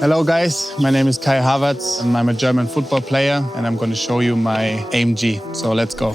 Hello, guys. My name is Kai Havertz, and I'm a German football player, and I'm going to show you my AMG. So let's go.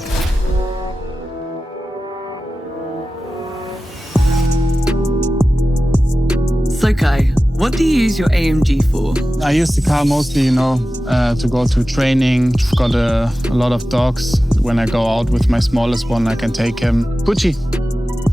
So, Kai, what do you use your AMG for? I use the car mostly, you know, uh, to go to training. I've got a, a lot of dogs. When I go out with my smallest one, I can take him. Pucci.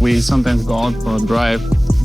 We sometimes go out for a drive,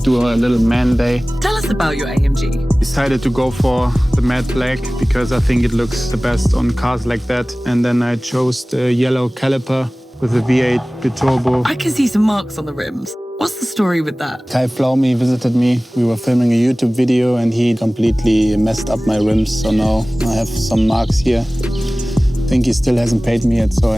do a little man day. Tell us about your AMG. Decided to go for the matte black because I think it looks the best on cars like that. And then I chose the yellow caliper with the V8 biturbo. I can see some marks on the rims. What's the story with that? Kai Flaumi visited me. We were filming a YouTube video and he completely messed up my rims. So now I have some marks here. I think he still hasn't paid me yet, so I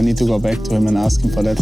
need to go back to him and ask him for that.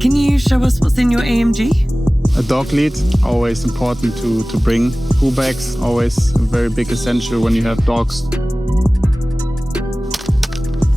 Can you show us what's in your AMG? A dog lead, always important to, to bring. Poo bags, always a very big essential when you have dogs.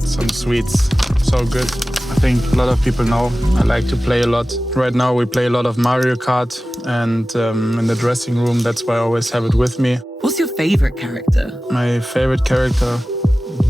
Some sweets, so good. I think a lot of people know I like to play a lot. Right now we play a lot of Mario Kart and um, in the dressing room, that's why I always have it with me. What's your favorite character? My favorite character,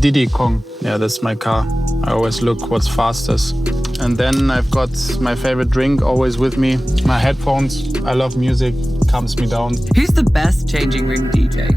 Diddy Kong. Yeah, that's my car. I always look what's fastest. And then I've got my favorite drink always with me. My headphones. I love music. Calms me down. Who's the best changing room DJ?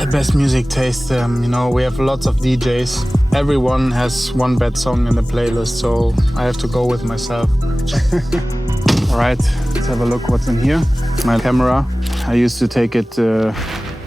The best music taste. Um, you know, we have lots of DJs. Everyone has one bad song in the playlist, so I have to go with myself. All right, let's have a look what's in here. My camera. I used to take it uh,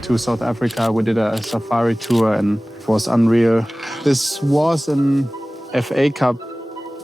to South Africa. We did a safari tour and it was unreal. This was an FA Cup.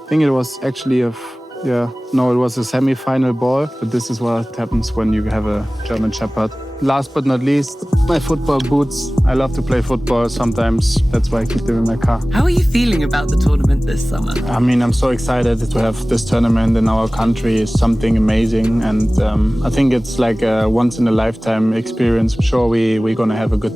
I think it was actually a, f- yeah, no, it was a semi-final ball. But this is what happens when you have a German Shepherd. Last but not least, my football boots. I love to play football sometimes. That's why I keep them in my car. How are you feeling about the tournament this summer? I mean, I'm so excited to have this tournament in our country. It's something amazing, and um, I think it's like a once in a lifetime experience. I'm sure we we're gonna have a good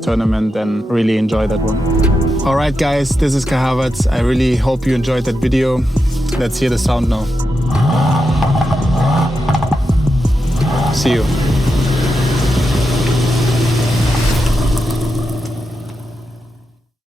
tournament and really enjoy that one. All right, guys, this is Kai Havertz. I really hope you enjoyed that video. Let's hear the sound now. See you.